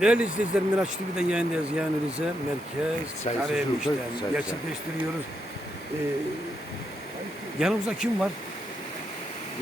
Değerli izleyiciler Miraç TV'den yayındayız. Yani Rize Merkez Karayemiş'ten gerçekleştiriyoruz. Ee, yanımızda kim var?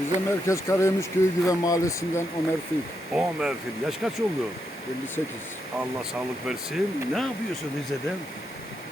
Rize Merkez Karayemiş Köyü Güven Mahallesi'nden Ömer Fil. Ömer Fil. Yaş kaç oldu? 58. Allah sağlık versin. Ne yapıyorsun Rize'de?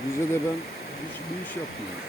Rize'de ben hiçbir iş yapmıyorum.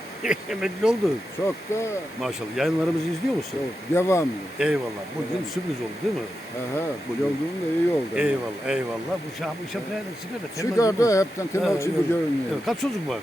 Emekli oldu. Çok da Maşallah. Yayınlarımızı izliyor musun? çok devamlı. Eyvallah. Bugün Eyvallah. sürpriz oldu değil mi? Aha, bu yolduğum da iyi oldu. Eyvallah. Eyvallah. Bu şah bu şapkaya da sigara. temel gibi. hepten temel Ha, evet. görünüyor. Evet, kaç çocuk var?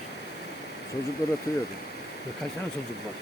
Çocuklara tüyedi. Kaç tane çocuk var?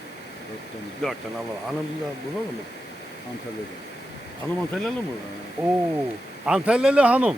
Dört tane Dört tane Allah. Hanım da burada mı? Antalya'da. Hanım Antalyalı mı? Oo, Antalyalı hanım.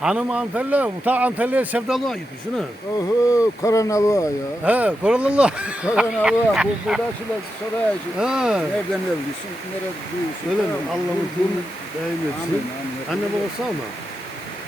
Hanım Antalya, ta Antalya'ya sevdalığa gitmişsin ha. Oho, koronalığa ya. He, Koronalı. koronalığa. Bu buradakılar soraydı. Ha. Nereden evlisin, nerede büyüsün. Öyle mi? Allah'ın kulunu amin. Anne babası sağ mı?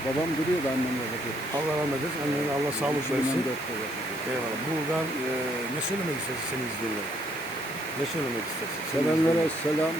Babam duruyordu annem babası. Allah rahmet eylesin. Annene Allah sağlık versin. 2014'te yaşadı. Eyvallah. Buradan e, ne söylemek istersin seni izleyenlere? Ne söylemek istersin? İzleyenlere. selam.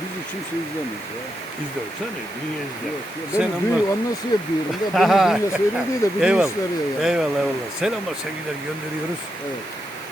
Biz kimse izlemiyor ya. İzliyor. Sen ne? Dünya izliyor. Yok, ya ben Selamlar. büyü, onu nasıl yapıyorum da benim dünya seyri değil de bu Eyvallah. işleri ya. Eyvallah eyvallah. Selamlar sevgiler gönderiyoruz. Evet.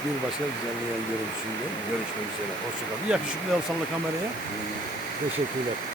Bir başka güzel yayın görüntüsünde görüşmek üzere. Hoşçakalın. Yakışıklı al salla kameraya. Teşekkürler.